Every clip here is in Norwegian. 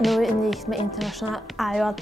Noe unikt med internasjonal er jo at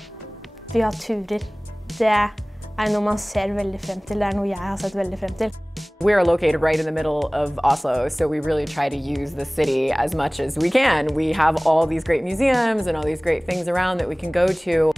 vi har turer. Det er noe man ser veldig frem til. Det er noe jeg har sett veldig frem til. We are located right in the middle of Oslo, so we really try to use the city as much as we can. We have all these great museums and all these great things around that we can go to.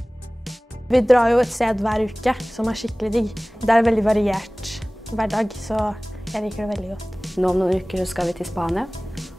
Vi drar jo et sted hver uke som er skikkelig digg. Det er en veldig variert hverdag, så jeg liker det veldig godt. Nå om noen uker skal vi til Spania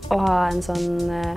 og ha en sånn eh,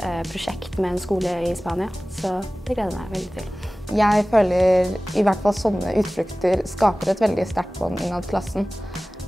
samarbeidsprosjekt med en skole i Spania. Så det gleder jeg meg veldig til. Jeg føler i hvert fall sånne utflukter skaper et veldig sterkt bånd innad klassen.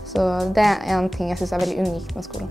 Så det er en ting jeg syns er veldig unikt med skolen.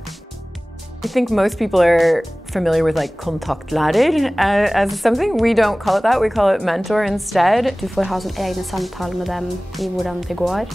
I think most people are familiar with like kontaktlærer uh, as something. We don't call it that, we call it mentor instead. Du får ha sånn egne samtaler med dem i hvordan det går,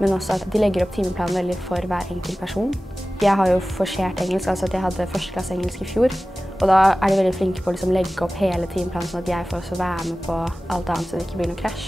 men også at de legger opp timeplanen veldig for hver enkelt person. Jeg har jo forsert engelsk, altså at jeg hadde førsteklasse engelsk i fjor. Og da er de veldig flinke på å liksom legge opp hele timeplanen, sånn at jeg får også være med på alt annet, så det ikke blir noe krasj.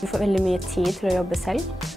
Du får veldig mye tid til å jobbe selv.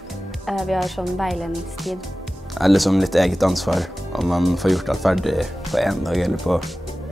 Eh, Vi har sånn veiledningstid. Det er liksom litt eget ansvar om man får gjort alt ferdig på én dag eller på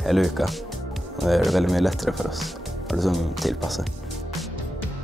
hele uka. Og det gjør det veldig mye lettere for oss å liksom tilpasse.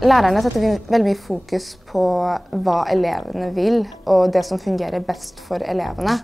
Lærerne setter veldig mye fokus på hva elevene vil, og det som fungerer best for elevene,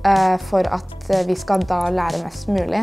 eh, for at eh, vi skal da lære mest mulig.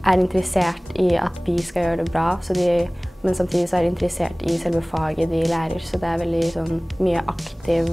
Er interessert i at vi skal gjøre det bra, så de, men samtidig så er de interessert i selve faget de lærer. Så det er veldig sånn, mye aktiv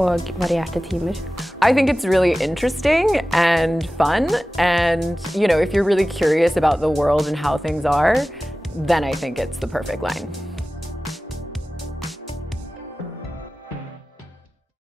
og varierte timer. I think it's really interesting and fun. And, you know, if you're really curious about the world and how things are, then I think it's the perfect line.